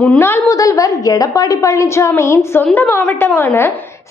முன்னாள் முதல்வர் எடப்பாடி பழனிசாமியின் சொந்த மாவட்டமான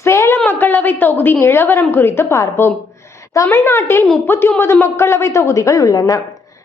சேலம் மக்களவை தொகுதி நிலவரம் குறித்து பார்ப்போம். தமிழ்நாட்டில் முப்பத்தி ஒன்பது மக்களவை தொகுதிகள் உள்ளன.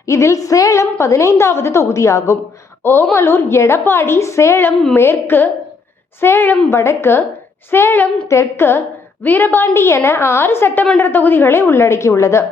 இதில் சேலம் பதினைந்தாவது தொகுதியாகும். ஓமலூர் எடப்பாடி சேலம் மேற்கு சேலம் வடக்கு சேலம் தெற்கு வீரபாண்டி என ஆறு சட்டமன்ற தொகுதிகளை உள்ளடக்கியுள்ளது.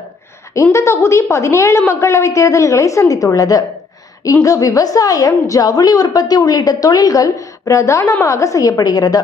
இந்த தொகுதி பதினேழு மக்களவை தேர்தல்களை சந்தித்துள்ளது. இங்கு விவசாயம் ஜவுளி உற்பத்தி உள்ளிட்ட தொழில்கள் பிரதானமாக செய்யப்படுகிறது.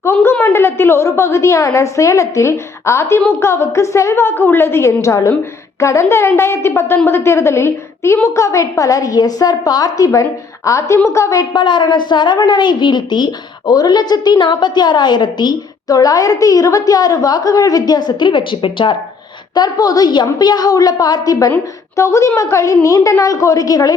கொங்கு மண்டலத்தில் ஒரு பகுதியான சேலத்தில் அதிமுகவுக்கு செல்வாக்கு உள்ளது என்றாலும் கடந்த இரண்டாயிரத்தி பத்தொன்பது தேர்தலில் திமுக வேட்பாளர் எஸ் ஆர் பார்த்திபன் அதிமுக வேட்பாளரான சரவணனை வீழ்த்தி ஒரு லட்சத்தி நாற்பத்தி ஆறாயிரத்தி தொள்ளாயிரத்தி இருபத்தி ஆறு வாக்குகள் வித்தியாசத்தில் வெற்றி பெற்றார். தற்போது எம்பியாக உள்ள பார்த்திபன் தொகுதி மக்களின் நீண்ட நாள் கோரிக்கைகளை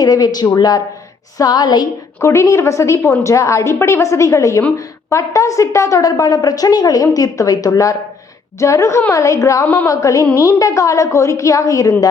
நிறைவேற்றியுள்ளார். சாலை குடிநீர் வசதி போன்ற அடிப்படை வசதிகளையும் பட்டா சிட்டா தொடர்பான பிரச்சனைகளையும் தீர்த்து வைத்துள்ளார். ஜருகமலை கிராம மக்களின் நீண்ட கால கோரிக்கையாக இருந்த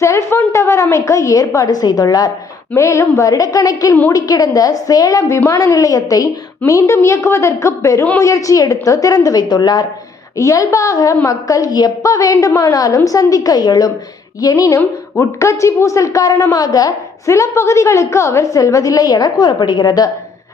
செல்போன் டவர் அமைக்க ஏற்பாடு செய்துள்ளார். மேலும் வருடக்கணக்கில் மூடிக்கிடந்த சேலம் விமான நிலையத்தை மீண்டும் இயக்குவதற்கு பெரும் முயற்சி எடுத்து திறந்து வைத்துள்ளார். இயல்பாக மக்கள் எப்ப வேண்டுமானாலும் சந்திக்க இயலும். எனினும் உட்கட்சி பூசல் காரணமாக சில பகுதிகளுக்கு அவர் செல்வதில்லை என கூறப்படுகிறது.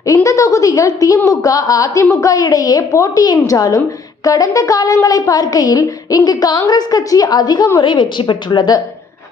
இந்த தொகுதியில் திமுக அதிமுக இடையே போட்டி என்றாலும் கடந்த காலங்களை பார்க்கையில் இங்கு காங்கிரஸ் கட்சி அதிக முறை வெற்றி பெற்றுள்ளது.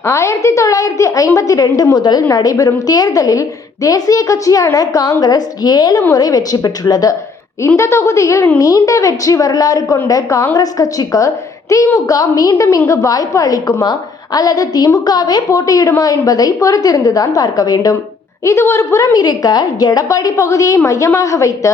ஆயிரத்தி தொள்ளாயிரத்தி ஐம்பத்தி ரெண்டு முதல் நடைபெறும் தேர்தலில் தேசிய கட்சியான காங்கிரஸ் ஏழு முறை வெற்றி பெற்றுள்ளது. இந்த தொகுதியில் நீண்ட வெற்றி வரலாறு கொண்ட காங்கிரஸ் கட்சிக்கு திமுக மீண்டும் இங்கு வாய்ப்பு அளிக்குமா? அல்லது திமுகவே போட்டியிடுமா என்பதை பொறுத்திருந்துதான் பார்க்க வேண்டும். இது ஒரு புறம் இருக்க எடப்பாடி பகுதியை மையமாக வைத்து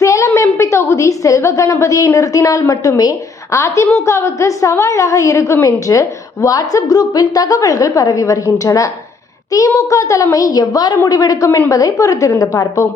சேலம் எம்பி தொகுதி செல்வ கணபதியை நிறுத்தினால் மட்டுமே அதிமுகவுக்கு சவாலாக இருக்கும் என்று வாட்ஸ்அப் குரூப்பில் தகவல்கள் பரவி வருகின்றன. திமுக தலைமை எவ்வாறு முடிவெடுக்கும் என்பதை பொறுத்திருந்து பார்ப்போம்.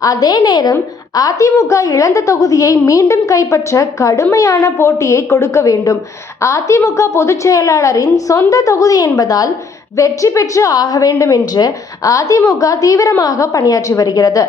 அதே நேரம் அதிமுக இழந்த தொகுதியை மீண்டும் கைப்பற்ற கடுமையான போட்டியை கொடுக்க வேண்டும். அதிமுக பொதுச் செயலாளரின் சொந்த தொகுதி என்பதால் வெற்றி பெற்று ஆக வேண்டும் என்று அதிமுக தீவிரமாக பணியாற்றி வருகிறது.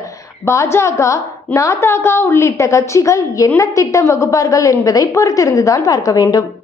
பாஜக நாதாக உள்ளிட்ட கட்சிகள் என்ன திட்டம் வகுப்பார்கள் என்பதை பொறுத்திருந்துதான் பார்க்க வேண்டும்.